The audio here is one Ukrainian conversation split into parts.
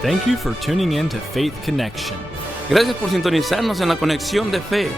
Thank you for tuning in to Faith Connection. Gracias por sintonizarnos en la conexión de fe.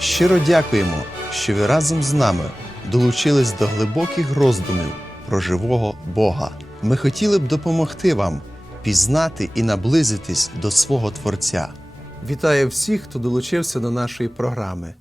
Щиро дякуємо, що ви разом з нами долучились до глибоких роздумів про живого Бога. Ми хотіли б допомогти вам пізнати і наблизитись до свого Творця. Вітаю всіх, хто долучився до нашої програми.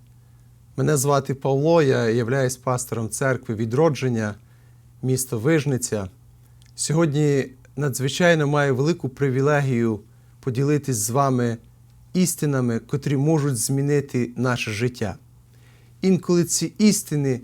Мене звати Павло, я являюсь пастором церкви відродження, місто Вижниця. Сьогодні надзвичайно маю велику привілегію поділитись з вами істинами, котрі можуть змінити наше життя. Інколи ці істини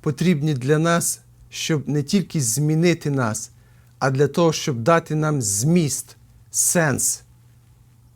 потрібні для нас, щоб не тільки змінити нас, а для того, щоб дати нам зміст, сенс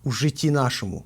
у житті нашому.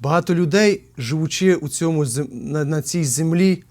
Багато людей, живучи у цьому, на, цій землі,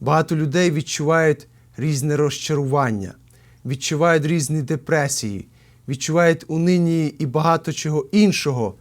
багато людей відчувають різне розчарування, відчувають різні депресії, відчувають унині і багато чого іншого,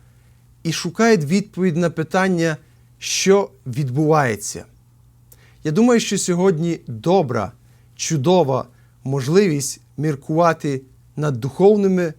і шукають відповідь на питання, що відбувається. Я думаю, що сьогодні добра, чудова можливість міркувати над духовними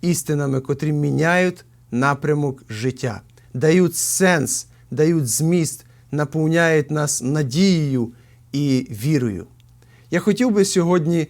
істинами, котрі міняють напрямок життя, дають сенс, дають зміст, наповняють нас надією і вірою. Я хотів би сьогодні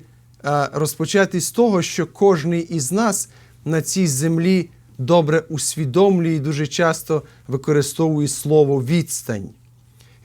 розпочати з того, що кожен із нас на цій землі добре усвідомлює і дуже часто використовує слово відстань.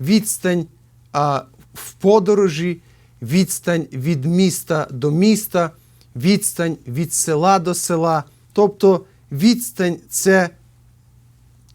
Відстань а, в подорожі, відстань від міста до міста, відстань від села до села. Тобто відстань це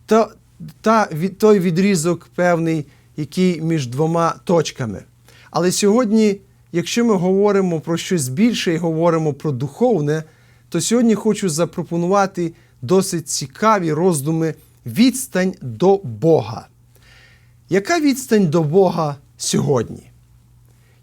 та, та, той відрізок певний, який між двома точками. Але сьогодні, якщо ми говоримо про щось більше і говоримо про духовне, то сьогодні хочу запропонувати досить цікаві роздуми відстань до Бога. Яка відстань до Бога сьогодні?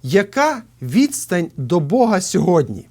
Яка відстань до Бога сьогодні?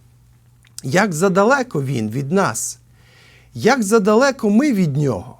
Як задалеко Він від нас? Як задалеко ми від Нього?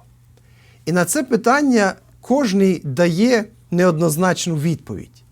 І на це питання кожний дає неоднозначну відповідь.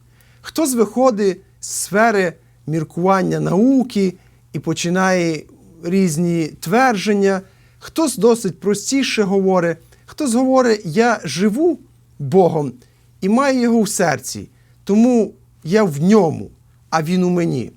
Хтось виходить сфери міркування науки і починає різні твердження, хтось досить простіше говорить, хтось говорить, я живу Богом і маю його в серці, тому я в ньому, а він у мені.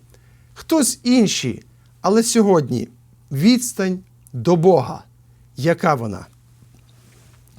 Хтось інший, але сьогодні відстань до Бога. Яка вона?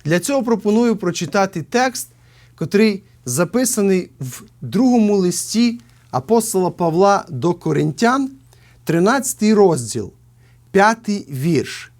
Для цього пропоную прочитати текст, котрий записаний в другому листі апостола Павла до Коринтян, 13 розділ, 5 вірш.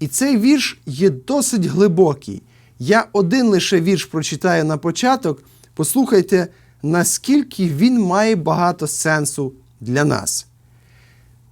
І цей вірш є досить глибокий. Я один лише вірш прочитаю на початок. Послухайте, наскільки він має багато сенсу для нас.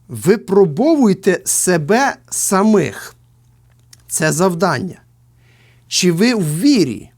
Випробовуйте себе самих. Це завдання. Чи ви в вірі?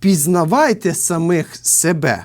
Пізнавайте самих себе.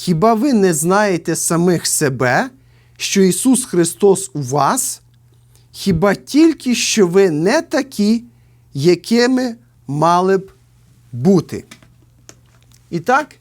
Хіба ви не знаєте самих себе, що Ісус Христос у вас? Хіба тільки що ви не такі, якими мали б бути? І так,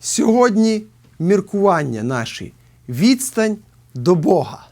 сьогодні міркування наші відстань до Бога.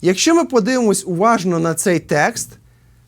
Якщо ми подивимось уважно на цей текст,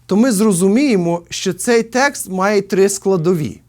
то ми зрозуміємо, що цей текст має три складові.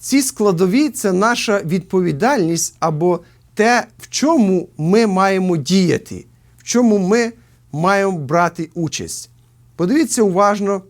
Ці складові це наша відповідальність або те, в чому ми маємо діяти, в чому ми маємо брати участь. Подивіться уважно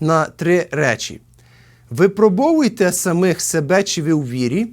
на три речі: випробовуйте самих себе, чи ви у вірі,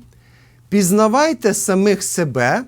пізнавайте самих себе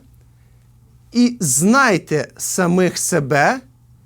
і знайте самих себе,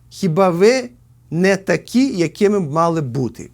хіба ви не такі, якими б мали бути.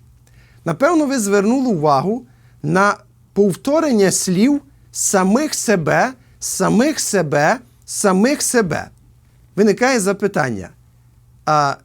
Напевно, ви звернули увагу на повторення слів самих себе, самих себе, самих себе. Виникає запитання. А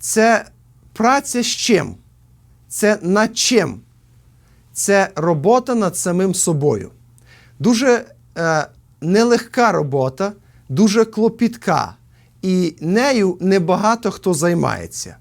це праця з чим? Це над чим? Це робота над самим собою. Дуже е, нелегка робота, дуже клопітка, і нею небагато хто займається.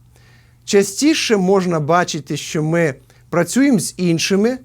Частіше можна бачити, що ми працюємо з іншими,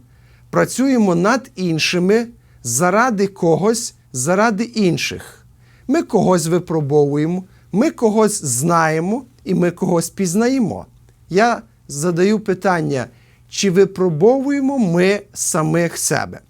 працюємо над іншими заради когось, заради інших. Ми когось випробовуємо, ми когось знаємо і ми когось пізнаємо. я задаю питання, чи випробовуємо ми самих себе?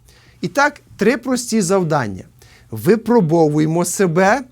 І так, три прості завдання: випробовуємо себе,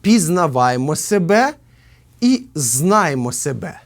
пізнаваємо себе і знаємо себе.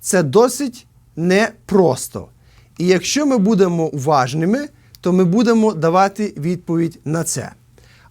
Це досить непросто. І якщо ми будемо уважними, то ми будемо давати відповідь на це.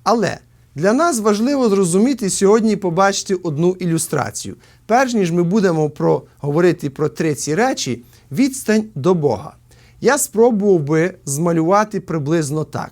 Але для нас важливо зрозуміти сьогодні побачити одну ілюстрацію. Перш ніж ми будемо про, говорити про три ці речі, відстань до Бога. Я спробував би змалювати приблизно так: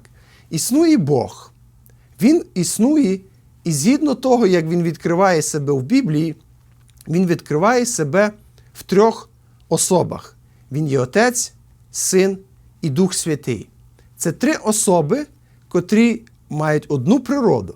існує Бог. Він існує, і згідно того, як він відкриває себе в Біблії, він відкриває себе в трьох особах: Він є Отець, Син і Дух Святий. Це три особи, котрі мають одну природу.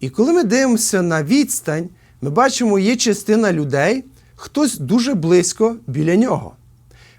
І коли ми дивимося на відстань, ми бачимо, є частина людей, хтось дуже близько біля нього.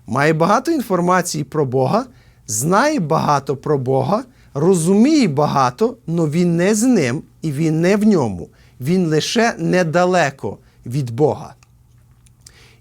Має багато інформації про Бога, знає багато про Бога, розуміє багато, але він не з ним і він не в ньому. Він лише недалеко від Бога.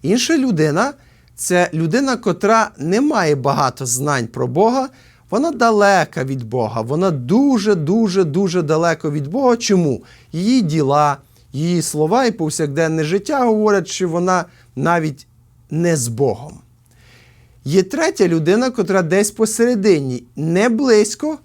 Інша людина це людина, котра не має багато знань про Бога, вона далека від Бога, вона дуже, дуже, дуже далеко від Бога. Чому? Її діла, її слова і повсякденне життя говорять, що вона навіть не з Богом. Є третя людина, котра десь посередині, не близько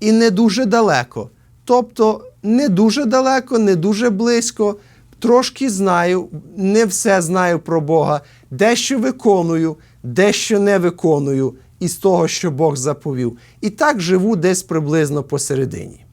і не дуже далеко. Тобто не дуже далеко, не дуже близько, трошки знаю, не все знаю про Бога, дещо виконую, дещо не виконую із того, що Бог заповів. І так живу десь приблизно посередині.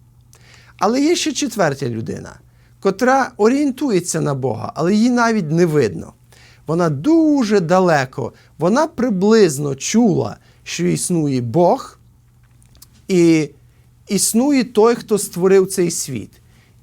Але є ще четвертя людина, котра орієнтується на Бога, але її навіть не видно. Вона дуже далеко, вона приблизно чула, що існує Бог, і існує той, хто створив цей світ.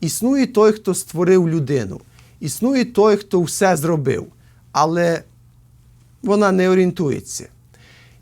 Існує той, хто створив людину. Існує той, хто все зробив. Але вона не орієнтується.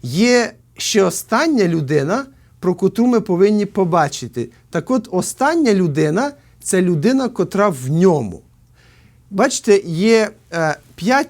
Є ще остання людина, про котру ми повинні побачити. Так от, остання людина це людина, котра в ньому. Бачите, є е,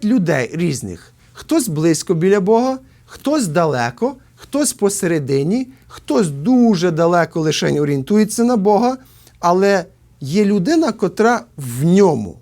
людей різних. Хтось близько біля Бога, хтось далеко, хтось посередині, хтось дуже далеко лише орієнтується на Бога, але є людина, котра в ньому.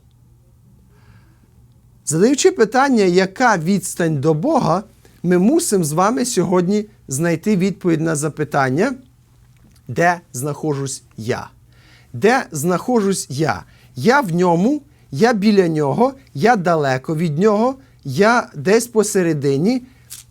Задаючи питання, яка відстань до Бога, ми мусимо з вами сьогодні знайти відповідь на запитання, де знаходжусь я. Де знаходжусь я? Я в ньому, я біля нього, я далеко від нього, я десь посередині.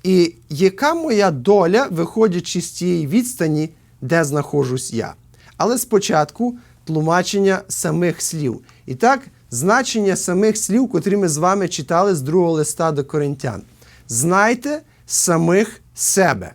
І яка моя доля, виходячи з цієї відстані, де знаходжусь я? Але спочатку тлумачення самих слів. І так, значення самих слів, котрі ми з вами читали з другого листа до Коринтян. Знайте самих себе.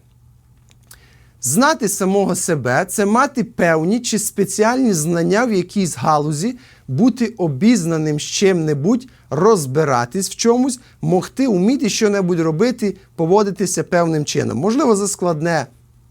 Знати самого себе це мати певні чи спеціальні знання в якійсь галузі, бути обізнаним з чим-небудь, розбиратись в чомусь, могти вміти що-небудь робити, поводитися певним чином. Можливо, за складне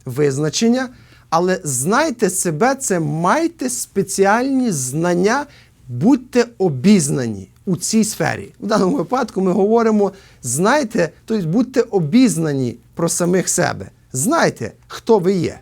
визначення, але знайте себе, це майте спеціальні знання, будьте обізнані у цій сфері. В даному випадку ми говоримо, знайте, тобто будьте обізнані про самих себе. Знайте, хто ви є.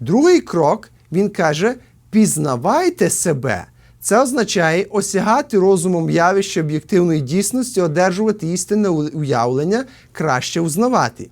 Другий крок, він каже: пізнавайте себе. Це означає осягати розумом явища об'єктивної дійсності, одержувати істинне уявлення, краще узнавати.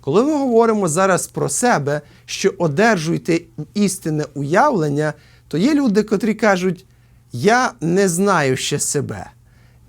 Коли ми говоримо зараз про себе, що одержуєте істинне уявлення, то є люди, котрі кажуть, я не знаю ще себе.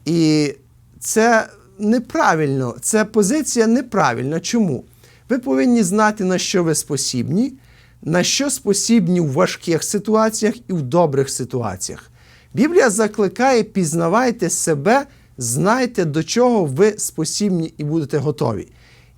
І це неправильно, це позиція неправильна. Чому? Ви повинні знати, на що ви спосібні, на що спосібні в важких ситуаціях і в добрих ситуаціях. Біблія закликає, пізнавайте себе, знайте, до чого ви спосібні і будете готові.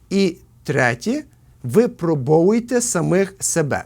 І третє, випробовуйте самих себе.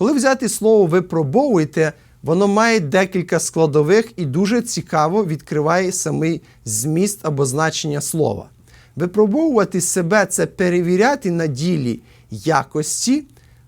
Коли взяти слово випробовуйте, воно має декілька складових і дуже цікаво відкриває самий зміст або значення слова. Випробовувати себе це перевіряти на ділі якості,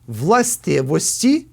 властивості,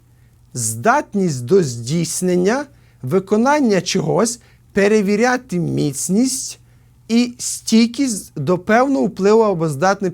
здатність до здійснення, виконання чогось, перевіряти міцність і стійкість до певного впливу або здатний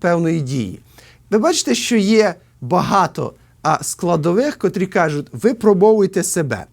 певної дії. Ви бачите, що є багато а, складових, котрі кажуть, випробовуйте себе.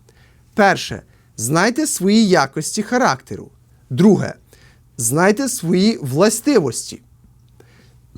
Перше, знайте свої якості характеру. Друге, знайте свої властивості.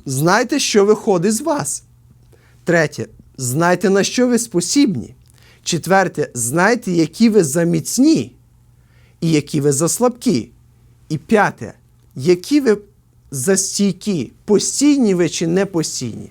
Знайте, що виходить з вас. Третє, знайте, на що ви спосібні. Четверте, знайте, які ви заміцні і які ви заслабкі. І п'яте, які ви застійкі, постійні ви чи не постійні.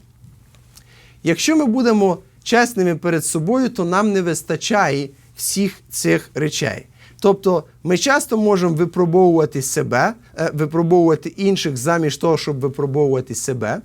Якщо ми будемо чесними перед собою, то нам не вистачає всіх цих речей. Тобто ми часто можемо випробовувати себе, е, випробовувати інших заміж того, щоб випробовувати себе.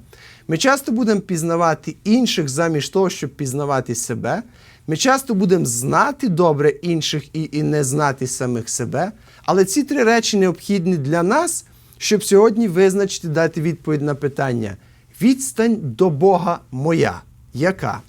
Ми часто будемо пізнавати інших заміж того, щоб пізнавати себе. Ми часто будемо знати добре інших і, і не знати самих себе. Але ці три речі необхідні для нас, щоб сьогодні визначити, дати відповідь на питання: відстань до Бога моя. Яка?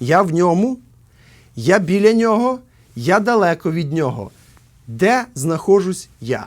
Я в ньому, я біля нього, я далеко від нього. Де знаходжусь я?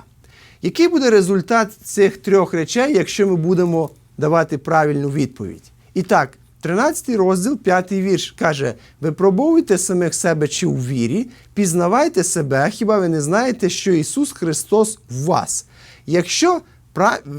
Який буде результат цих трьох речей, якщо ми будемо давати правильну відповідь? І так, 13 розділ, 5 вірш каже: випробовуйте самих себе чи у вірі, пізнавайте себе, хіба ви не знаєте, що Ісус Христос в вас? Якщо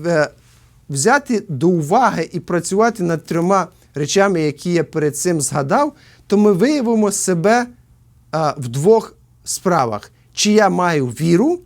е, взяти до уваги і працювати над трьома речами, які я перед цим згадав, то ми виявимо себе а, в двох справах: чи я маю віру,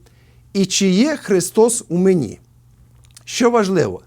і чи є Христос у мені. Що важливо,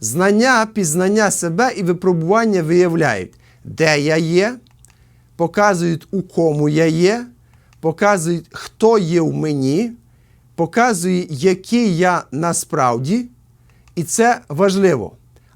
знання, пізнання себе і випробування виявляють, де я є, показують, у кому я є, показують, хто є в мені, показує, який я насправді, і це важливо.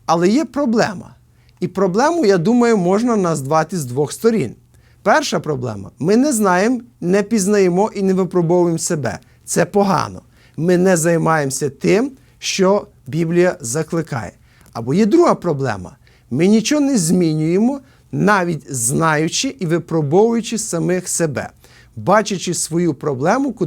Але є проблема. І проблему, я думаю, можна назвати з двох сторін. Перша проблема: ми не знаємо, не пізнаємо і не випробовуємо себе. Це погано. Ми не займаємося тим, що Біблія закликає. Або є друга проблема: ми нічого не змінюємо, навіть знаючи і випробовуючи самих себе. Бачачи свою проблему, яку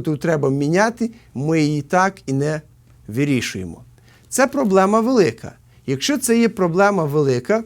треба міняти, ми її так і не вирішуємо. Це проблема велика. Якщо це є проблема велика,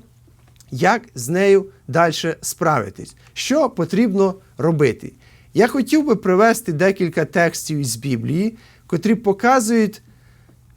як з нею далі справитись? Що потрібно робити? Я хотів би привести декілька текстів із Біблії, котрі показують,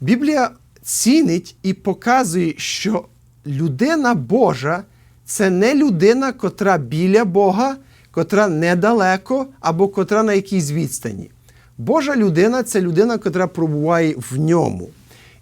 Біблія цінить і показує, що людина Божа це не людина, котра біля Бога, котра недалеко або котра на якійсь відстані. Божа людина це людина, котра пробуває в ньому.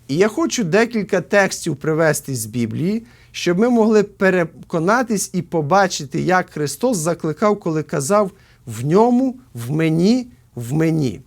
І я хочу декілька текстів привести з Біблії, щоб ми могли переконатись і побачити, як Христос закликав, коли казав в ньому, в мені, в мені.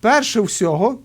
Перше всього,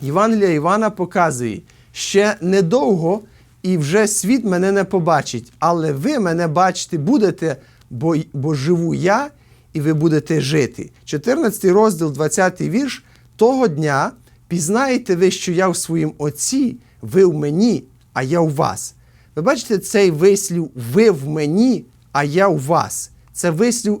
Євангелія Івана показує, ще недовго і вже світ мене не побачить, але ви мене бачити будете, бо, бо живу я, і ви будете жити. 14 розділ, 20 вірш. Того дня пізнаєте ви, що я в своїм Отці, ви в мені, а я у вас. Ви бачите цей вислів ви в мені, а я у вас. Це вислів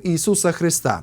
Ісуса Христа.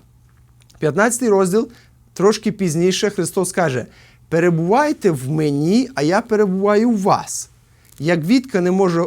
15 розділ, трошки пізніше, Христос каже: перебувайте в мені, а я перебуваю в вас. Як вітка не може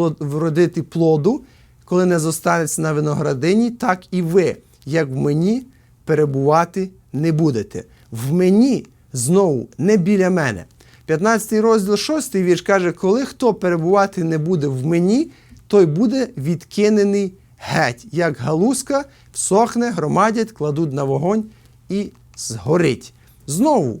вродити плоду, коли не зостанеться на виноградині, так і ви, як в мені, перебувати не будете. В мені знову не біля мене. 15 розділ 6 вірш каже: коли хто перебувати не буде в мені, той буде відкинений геть, як галузка всохне, громадять, кладуть на вогонь і згорить. Знову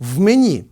в мені.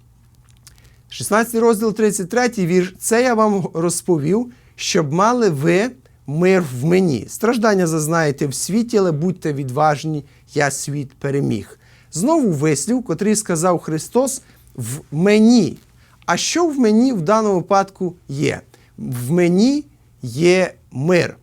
16 розділ 33 вірш. Це я вам розповів, щоб мали ви мир в мені. Страждання зазнаєте в світі, але будьте відважні, я світ переміг. Знову вислів, котрий сказав Христос, в мені. А що в мені в даному випадку є? В мені є мир.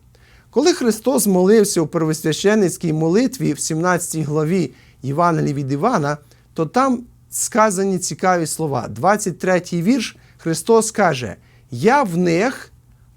Коли Христос молився у первосвященницькій молитві в 17 главі Євангелії від Івана, то там сказані цікаві слова. 23 вірш Христос каже: Я в них,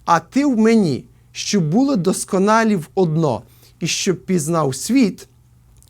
а ти в мені, щоб були досконалі в одно, і щоб пізнав світ,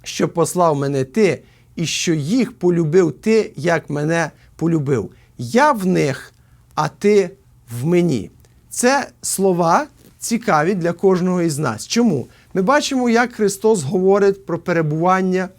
що послав мене ти, і що їх полюбив ти, як мене полюбив. Я в них, а ти в мені. Це слова цікаві для кожного із нас. Чому? Ми бачимо, як Христос говорить про перебування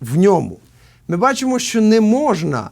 в ньому. Ми бачимо, що не можна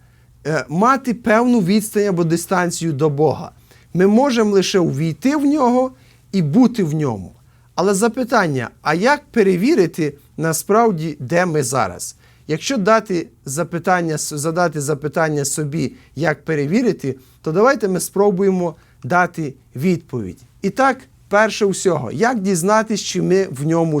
е, мати певну відстань або дистанцію до Бога. Ми можемо лише увійти в нього і бути в ньому. Але запитання: а як перевірити насправді, де ми зараз? Якщо дати запитання, задати запитання собі, як перевірити, то давайте ми спробуємо дати відповідь. І так, перше всього, як дізнатися, чи ми в ньому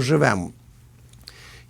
живемо?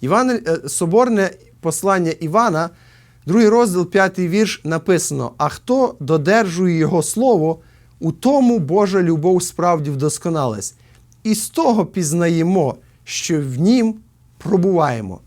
Іван, е, Соборне послання Івана, другий розділ, п'ятий вірш, написано: А хто додержує Його слово, у тому Божа любов справді вдосконалась. І з того пізнаємо, що в нім пробуваємо.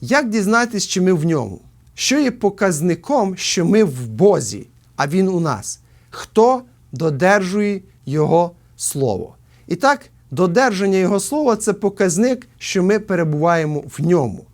Як дізнатись, чи ми в ньому? Що є показником, що ми в Бозі, а Він у нас? Хто додержує Його Слово? І так, додержання Його Слова це показник, що ми перебуваємо в ньому.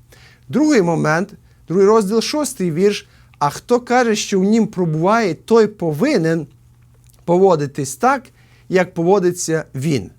Другий момент, другий розділ, шостий вірш. А хто каже, що в нім пробуває, той повинен поводитись так, як поводиться він.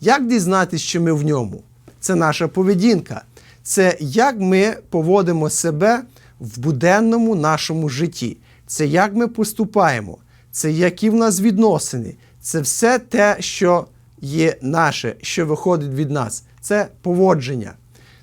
Як дізнатися, що ми в ньому? Це наша поведінка. Це як ми поводимо себе в буденному нашому житті. Це як ми поступаємо, це які в нас відносини. Це все те, що є наше, що виходить від нас. Це поводження.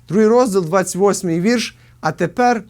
Другий розділ, 28 вірш. А тепер,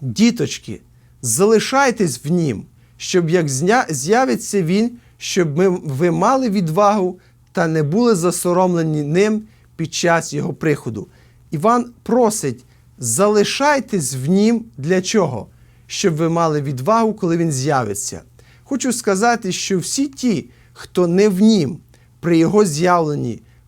діточки, залишайтесь в нім, щоб як з'явиться він, щоб ми, ви мали відвагу та не були засоромлені ним під час його приходу. Іван просить, залишайтесь в нім для чого? Щоб ви мали відвагу, коли він з'явиться. Хочу сказати, що всі ті, хто не в нім, при його з'явленні,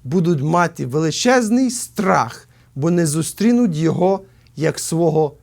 будуть мати величезний страх, бо не зустрінуть його як свого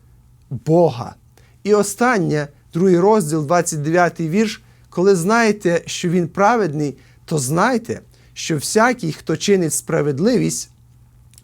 Бога. І останнє, другий розділ, 29 вірш, коли знаєте, що він праведний, то знайте, що всякий, хто чинить справедливість,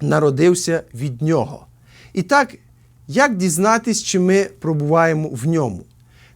народився від нього. І так, як дізнатись, чи ми пробуваємо в ньому?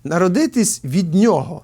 Народитись від нього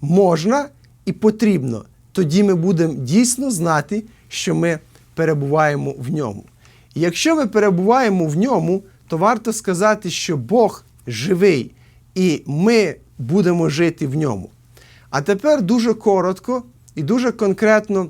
можна і потрібно. Тоді ми будемо дійсно знати, що ми перебуваємо в ньому. І якщо ми перебуваємо в ньому, то варто сказати, що Бог живий, і ми будемо жити в ньому. А тепер дуже коротко і дуже конкретно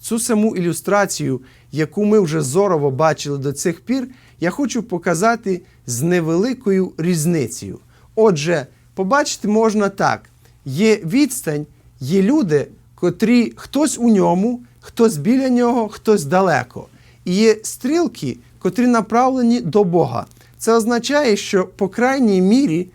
цю саму ілюстрацію, яку ми вже зорово бачили до цих пір, я хочу показати з невеликою різницею. Отже, побачити можна так: є відстань, є люди, котрі хтось у ньому, хтось біля нього, хтось далеко. І є стрілки, котрі направлені до Бога. Це означає, що по крайній мірі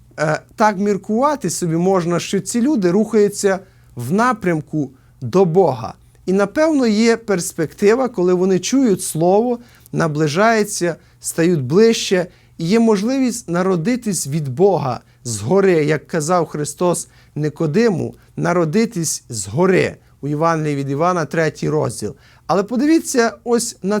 е, так міркувати собі можна, що ці люди рухаються в напрямку до Бога. І напевно є перспектива, коли вони чують слово, наближаються, стають ближче, і є можливість народитись від Бога згори, як казав Христос Никодиму, народитись згори у Євангелії від Івана, 3 розділ. Але подивіться ось на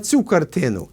цю картину.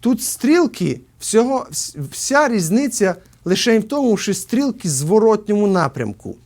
Тут стрілки, всього, вся різниця лише в тому, що стрілки в зворотньому напрямку,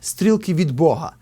стрілки від Бога.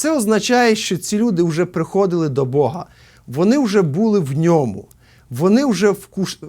Це означає, що ці люди вже приходили до Бога, вони вже були в ньому, вони вже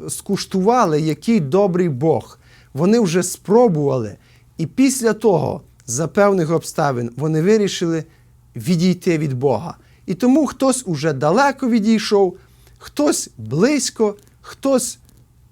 скуштували, який добрий Бог, вони вже спробували. І після того, за певних обставин, вони вирішили відійти від Бога. І тому хтось уже далеко відійшов, хтось близько, хтось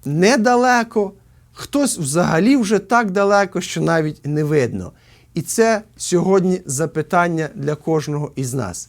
недалеко, хтось взагалі вже так далеко, що навіть не видно. І це сьогодні запитання для кожного із нас.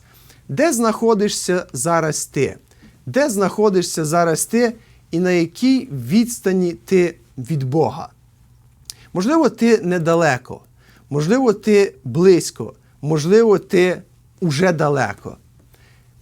Де знаходишся зараз ти? Де знаходишся зараз ти і на якій відстані ти від Бога? Можливо, ти недалеко, можливо, ти близько, можливо, ти уже далеко.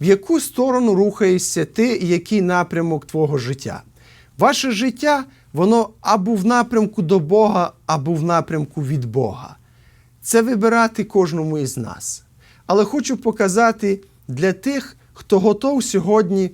В яку сторону рухаєшся ти і який напрямок твого життя? Ваше життя, воно або в напрямку до Бога, або в напрямку від Бога. Це вибирати кожному із нас. Але хочу показати для тих, хто готов сьогодні,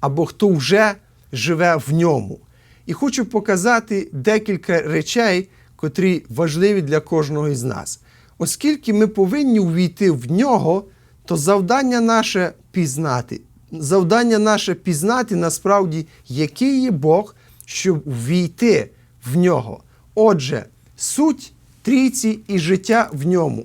або хто вже живе в ньому. І хочу показати декілька речей, котрі важливі для кожного із нас. Оскільки ми повинні увійти в нього, то завдання наше пізнати. Завдання наше пізнати насправді, який є Бог, щоб ввійти в нього. Отже, суть трійці і життя в ньому.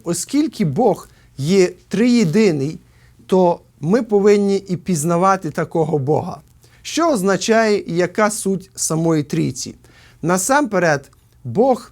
Оскільки Бог є триєдиний, то ми повинні і пізнавати такого Бога. Що означає яка суть самої трійці? Насамперед, Бог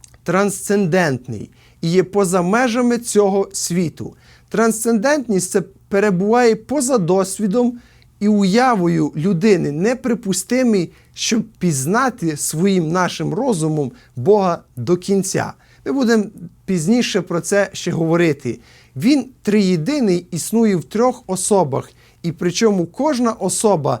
трансцендентний і є поза межами цього світу. Трансцендентність це перебуває поза досвідом і уявою людини, неприпустимий, щоб пізнати своїм нашим розумом Бога до кінця. Ми будемо пізніше про це ще говорити. Він триєдиний існує в трьох особах, і причому кожна особа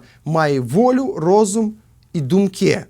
має волю, розум і думки.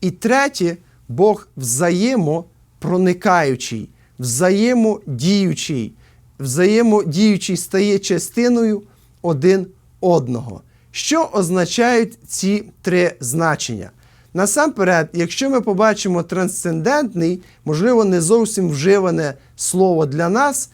І третє, Бог взаємопроникаючий, взаємодіючий, взаємодіючий стає частиною один одного. Що означають ці три значення? Насамперед, якщо ми побачимо трансцендентний, можливо, не зовсім вживане слово для нас,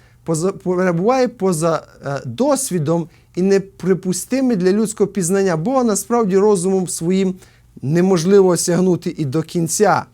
перебуває поза е, досвідом і неприпустиме для людського пізнання, бо насправді розумом своїм неможливо осягнути і до кінця.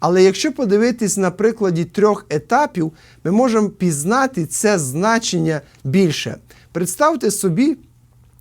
Але якщо подивитись на прикладі трьох етапів, ми можемо пізнати це значення більше. Представте собі,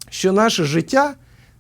що наше життя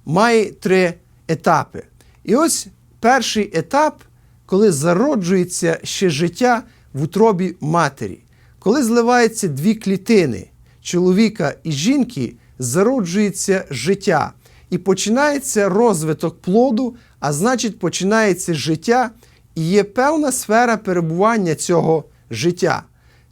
має три етапи. І ось перший етап, коли зароджується ще життя в утробі матері, коли зливаються дві клітини чоловіка і жінки, зароджується життя. І починається розвиток плоду, а значить, починається життя, і є певна сфера перебування цього життя.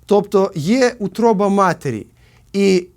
Тобто є утроба матері. І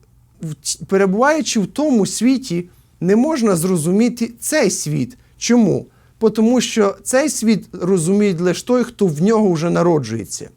перебуваючи в тому світі, не можна зрозуміти цей світ. Чому? Тому що цей світ розуміє лише той, хто в нього вже народжується.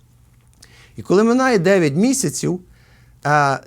І коли минає 9 місяців,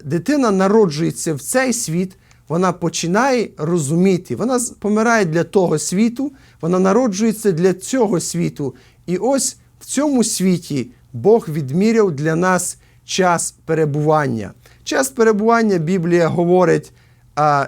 дитина народжується в цей світ, вона починає розуміти. Вона помирає для того світу, вона народжується для цього світу. І ось в цьому світі Бог відміряв для нас час перебування. Час перебування Біблія говорить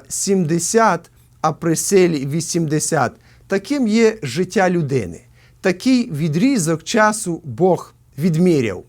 70, а при силі 80. Таким є життя людини. Такий відрізок часу Бог відміряв.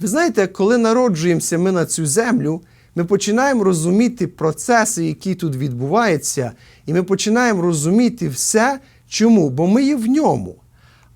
Ви знаєте, коли народжуємося ми на цю землю, ми починаємо розуміти процеси, які тут відбуваються, і ми починаємо розуміти все, чому? Бо ми є в ньому.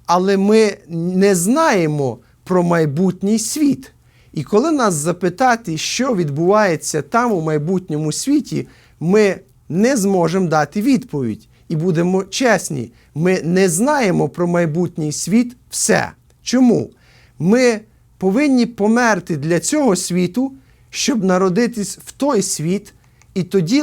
Але ми не знаємо про майбутній світ. І коли нас запитати, що відбувається там у майбутньому світі, ми не зможемо дати відповідь. І будемо чесні, ми не знаємо про майбутній світ все. Чому? Ми повинні померти для цього світу, щоб народитись в той світ, і тоді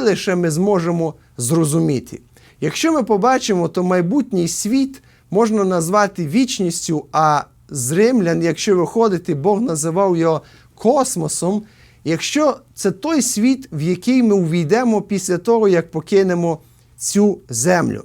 лише ми зможемо зрозуміти. Якщо ми побачимо, то майбутній світ можна назвати вічністю, а з римлян, якщо виходити, Бог називав його космосом. Якщо це той світ, в який ми увійдемо після того, як покинемо цю землю.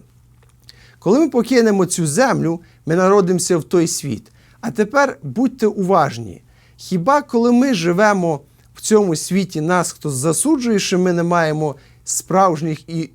Коли ми покинемо цю землю, ми народимося в той світ. А тепер будьте уважні. Хіба коли ми живемо в цьому світі, нас хтось засуджує, що ми не маємо справжніх і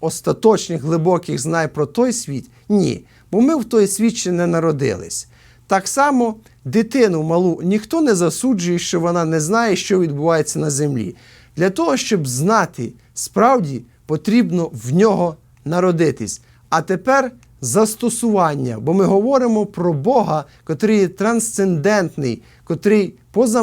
остаточних глибоких знань про той світ? Ні. Бо ми в той світ ще не народились. Так само дитину малу ніхто не засуджує, що вона не знає, що відбувається на землі. Для того, щоб знати, справді потрібно в нього народитись. А тепер застосування, бо ми говоримо про Бога, котрий є трансцендентний, котрий поза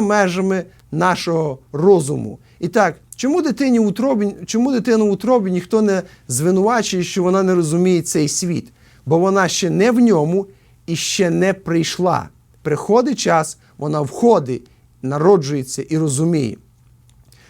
межами нашого розуму. І так, чому дитині утробі, чому дитину утробі ніхто не звинувачує, що вона не розуміє цей світ? Бо вона ще не в ньому і ще не прийшла. Приходить час, вона входить, народжується і розуміє.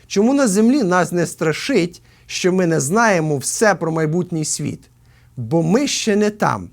Чому на землі нас не страшить, що ми не знаємо все про майбутній світ? Бо ми ще не там,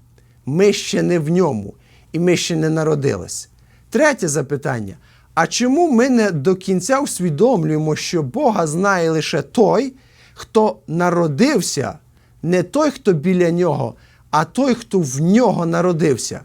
ми ще не в ньому, і ми ще не народились. Третє запитання: а чому ми не до кінця усвідомлюємо, що Бога знає лише той, хто народився, не той, хто біля нього, а той, хто в нього народився?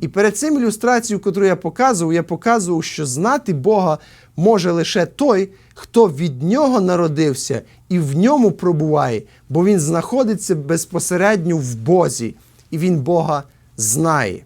І перед цим ілюстрацією, яку я показував, я показував, що знати Бога може лише той, хто від нього народився і в ньому пробуває, бо він знаходиться безпосередньо в Бозі, і він Бога знає.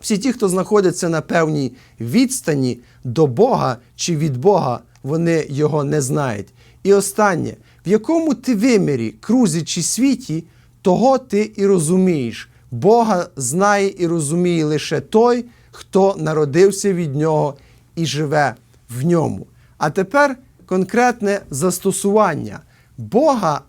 Всі ті, хто знаходяться на певній відстані до Бога чи від Бога, вони його не знають. І останнє, в якому ти вимірі, крузі чи світі, того ти і розумієш. Бога знає і розуміє лише той, хто народився від нього і живе в ньому. А тепер конкретне застосування. Бога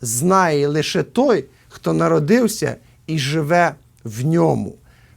знає лише той, хто народився і живе в ньому.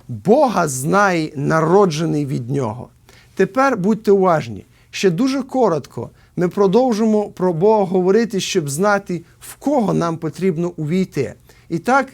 Бога знає народжений від нього. Тепер будьте уважні. Ще дуже коротко ми продовжимо про Бога говорити, щоб знати, в кого нам потрібно увійти. І так,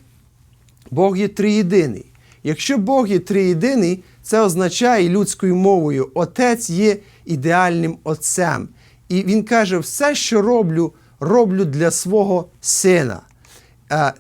Бог є триєдиний. Якщо Бог є триєдиний, це означає людською мовою, Отець є ідеальним Отцем. І Він каже, все, що роблю, роблю для свого сина.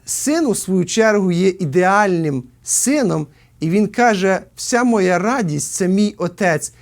Син, у свою чергу, є ідеальним сином, і він каже: вся моя радість це мій отець.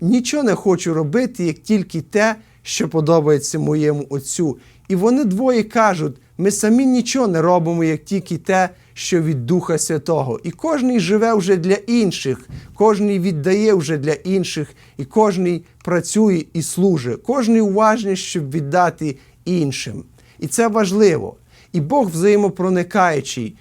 Нічого не хочу робити, як тільки те, що подобається моєму отцю. І вони двоє кажуть: ми самі нічого не робимо, як тільки те, що від Духа Святого. І кожний живе вже для інших, кожний віддає вже для інших, і кожний працює і служить, кожний уважний, щоб віддати іншим. І це важливо. І Бог взаємопроникаючий,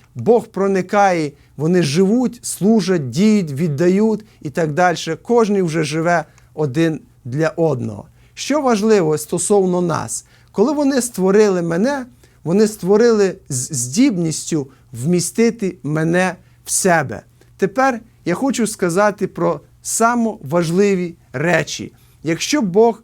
Бог проникає, вони живуть, служать, діють, віддають і так далі. Кожен вже живе один для одного. Що важливо стосовно нас, коли вони створили мене, вони створили з здібністю вмістити мене в себе. Тепер я хочу сказати про самоважливі речі. Якщо Бог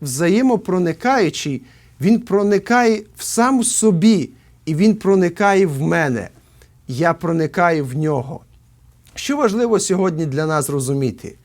взаємопроникаючий, Він проникає в сам собі, і Він проникає в мене. Я проникаю в нього. Що важливо сьогодні для нас розуміти?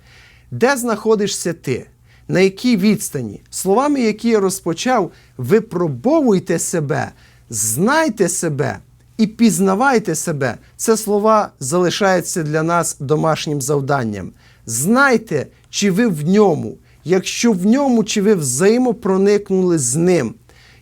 Де знаходишся ти? На якій відстані? Словами, які я розпочав, випробовуйте себе, знайте себе і пізнавайте себе. Це слова залишаються для нас домашнім завданням. Знайте, чи ви в ньому. Якщо в ньому, чи ви взаємопроникнули з ним.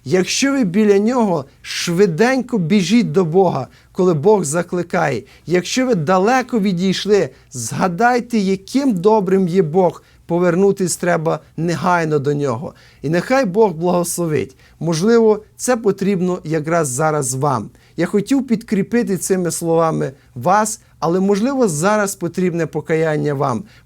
Якщо ви біля нього швиденько біжіть до Бога, коли Бог закликає. Якщо ви далеко відійшли, згадайте, яким добрим є Бог. Повернутись треба негайно до нього. І нехай Бог благословить. Можливо, це потрібно якраз зараз вам. Я хотів підкріпити цими словами вас, але можливо зараз потрібне покаяння вам.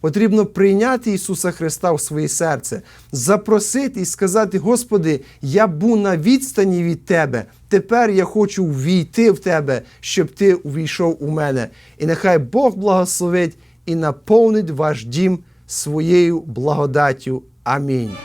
Потрібно прийняти Ісуса Христа в своє серце, запросити і сказати: Господи, я був на відстані від Тебе. Тепер я хочу ввійти в Тебе, щоб Ти увійшов у мене. І нехай Бог благословить і наповнить ваш дім своєю благодаттю. Амінь.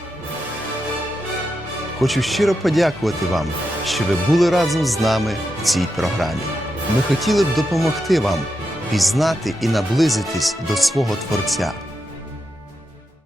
Хочу щиро подякувати вам, що ви були разом з нами в цій програмі. Ми хотіли б допомогти вам пізнати і наблизитись до свого Творця.